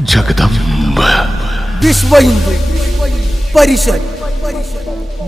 जगदम्ब। विश्व हिंदू परिषद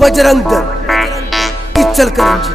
बजरंग दल इचलकरंजी।